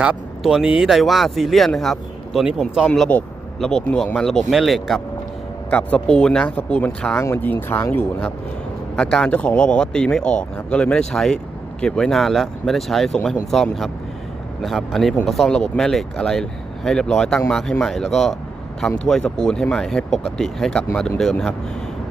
ครับ ตัวนี้ไดว่าซีเรียนนะครับ ตัวนี้ผมซ่อมระบบระบบหน่วงมันระบบแม่เหล็กกับกับสปูลนะสปูลมันค้างมันยิงค้างอยู่นะครับ อาการเจ้าของเราบอกว่าตีไม่ออกนะครับ ก็เลยไม่ได้ใช้เก็บไว้นานแล้วไม่ได้ใช้ส่งให้ผมซ่อมนะครับนะครับ อันนี้ผมก็ซ่อมระบบแม่เหล็กอะไร ให้เรียบร้อยตั้งมาร์คให้ใหม่ แล้วก็ทำถ้วยสปูลให้ใหม่ให้ปกติให้กลับมาเดิมๆนะครับ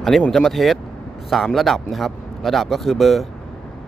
อันนี้ผมจะมาเทสสามระดับนะครับ ระดับก็คือเบอร์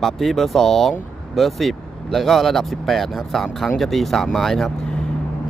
ปรับที่เบอร์ 2 เบอร์ 10 แล้วก็ระดับ 18 นะครับสามครั้งจะตี 3 ไม้นะครับ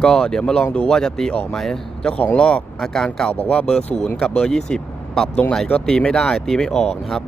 ก็เดี๋ยวมาลองดูว่าจะตีออกไหม เจ้าของลอกอาการเก่าบอกว่าเบอร์ 0 กับเบอร์ 20 ปรับตรงไหนก็ตีไม่ได้ตีไม่ออกนะครับ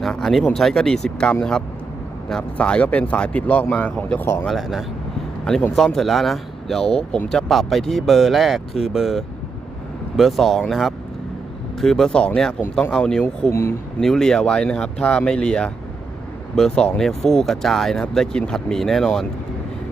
นะอันนี้ผมใช้กระดี 10 กรัมนะครับนะครับ สายก็เป็นสายติดลอกมาของเจ้าของนั่นแหละนะ อันนี้ผมซ่อมเสร็จแล้วนะ เดี๋ยวผมจะปรับไปที่เบอร์แรกคือเบอร์เบอร์ 2 นะครับ คือเบอร์สองเนี่ยผมต้องเอานิ้วคุมนิ้วเลียไว้นะครับ ถ้าไม่เลีย เบอร์สองเนี่ยฟู่กระจายนะครับ ได้กินผัดหมี่แน่นอน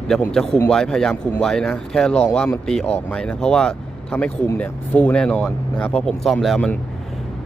เดี๋ยวผมจะคุมไว้พยายามคุมไว้นะ แค่ลองว่ามันตีออกไหมนะเพราะว่าถ้าไม่คุมเนี่ยฟู่แน่นอนนะครับ เพราะผมซ่อมแล้วมัน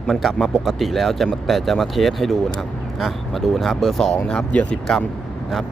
มันกลับมาปกติแล้วจะมาแต่จะมาเทสให้ดูนะครับอะมาดูนะครับ เบอร์สองนะครับเหยื่อสิบกรัมนะครับ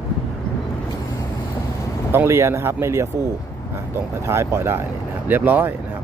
ต้องเลียนะครับ ไม่เลียฟู่อะตรงท้ายปล่อยได้นี่นะครับ เรียบร้อยนะครับ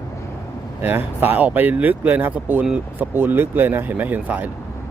นะสายออกไปลึกเลยนะครับ สปูลสปูลลึกเลยนะ เห็นไหมเห็นสาย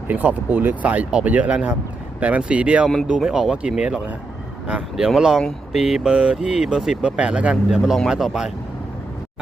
เห็นขอบสปูลลึกสายออกไปเยอะแล้วนะครับ แต่มันสีเดียวมันดูไม่ออกว่ากี่เมตรหรอกนะฮะอะเดี๋ยวมาลองตีเบอร์ที่เบอร์10เบอร์8แล้วกันเดี๋ยวมาลองไม้ต่อไป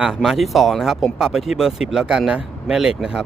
อะมาที่2นะครับผมปรับไปที่เบอร์ 10 แล้วกันนะแม่เหล็กนะครับ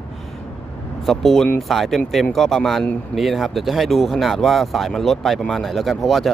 สปูลสายเต็มๆก็ประมาณนี้นะครับ เดี๋ยวจะให้ดูขนาดว่าสายมันลดไปประมาณไหนแล้วกัน เพราะว่าจะ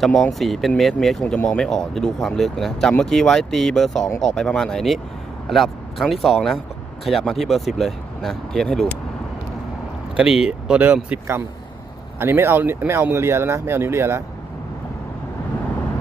จะมองสีเป็นเมตรเมตรคงจะมองไม่ออกจะดูความลึกนะจำเมื่อกี้ไว้ตีเบอร์ 2 ออกไปประมาณไหนนี้ระดับครั้งที่2นะขยับมาที่เบอร์ 10 เลยนะเทสให้ดูกระดีตัวเดิม 10 กรัม อันนี้ไม่เอาไม่เอามือเลียแล้วนะ ไม่เอานิ้วเลียแล้ว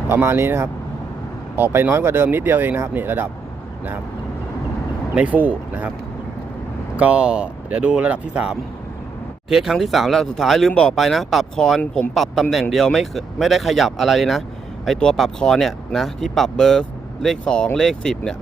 ประมาณนี้นะครับ ออกไปน้อยกว่าเดิมนิดเดียวเองนะครับนี่ระดับนะครับ ไม่ฟู่นะครับ ก็เดี๋ยวดูระดับที่3เทสครั้งที่3แล้วสุดท้ายลืมบอกไปนะ ปรับคอนผมปรับตำแหน่งเดียวไม่ไม่ได้ขยับอะไรเลยนะไอตัวปรับคอนเนี่ยนะ ที่ปรับเบอร์เลข 2 เลข 10 เนี่ย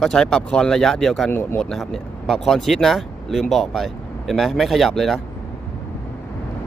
ก็ใช้ปรับคอนระยะเดียวกันหมดหมดนะครับเนี่ยปรับคอนชิดนะ ลืมบอกไปเห็นไหมไม่ขยับเลยนะ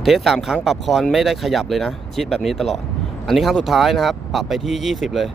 เทสสามครั้งปรับคอนไม่ได้ขยับเลยนะ ชิดแบบนี้ตลอด อันนี้ครั้งสุดท้ายนะครับ ปรับไปที่ 20 เลย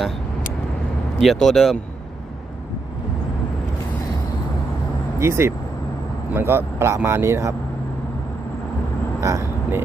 นะเหยียดตัวเดิม 20 มันก็ประมาณนี้นะครับ อะนี่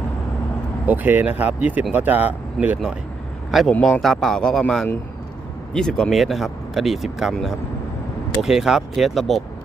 โอเคนะครับ 20 มันก็จะหนืดหน่อย ให้ผมมองตาเปล่าก็ประมาณ 20 กว่าเมตรนะครับ กระดี่ 10 กรัมนะครับ โอเคครับ เทสระบบ